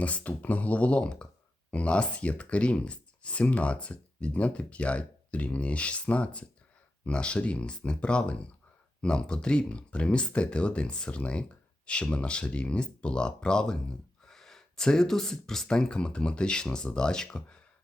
Наступна головоломка. У нас є така рівність 17 відняти 5 дорівнює 16. Наша рівність неправильна. Нам потрібно перемістити один сірник, щоб наша рівність була правильною. Це є досить простенька математична задачка,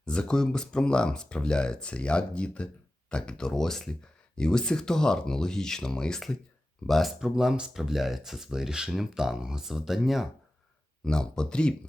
з якою без проблем справляються як діти, так і дорослі. І усі, хто гарно логічно мислить, без проблем справляється з вирішенням даного завдання. Нам потрібно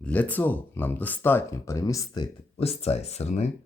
Для цього нам достатньо перемістити ось цей сирник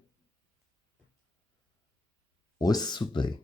ось сюди.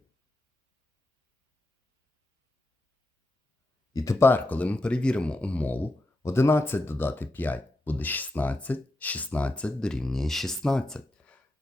І тепер, коли ми перевіримо умову, 11 додати 5 буде 16, 16 дорівнює 16.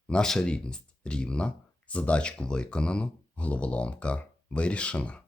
Наша рівність рівна, задачку виконано, головоломка вирішена.